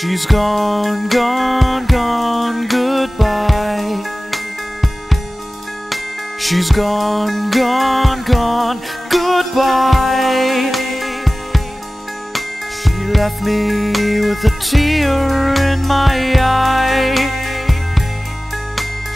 She's gone, gone, gone, goodbye. She's gone, gone, gone, goodbye. She left me with a tear in my eye.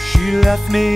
She left me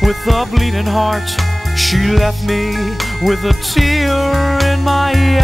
with a bleeding heart. She left me with a tear in my eye.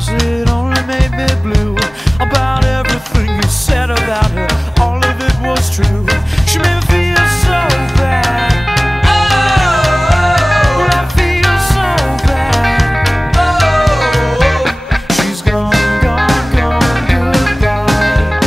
Cause it only made me blue. About everything you said about her, all of it was true. She made me feel so bad. Oh, I feel so bad. Oh, she's gone, gone, gone, goodbye.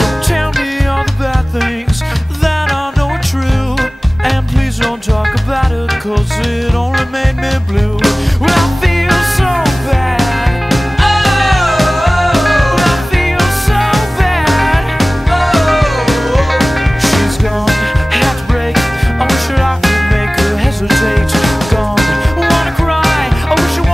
Don't tell me all the bad things that I know are true. And please don't talk about it, cause it only made me blue.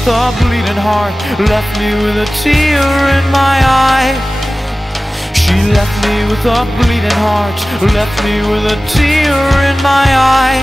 With a bleeding heart, left me with a tear in my eye. She left me with a bleeding heart, left me with a tear in my eye.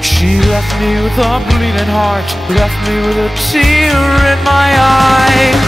She left me with a bleeding heart, left me with a tear in my eye.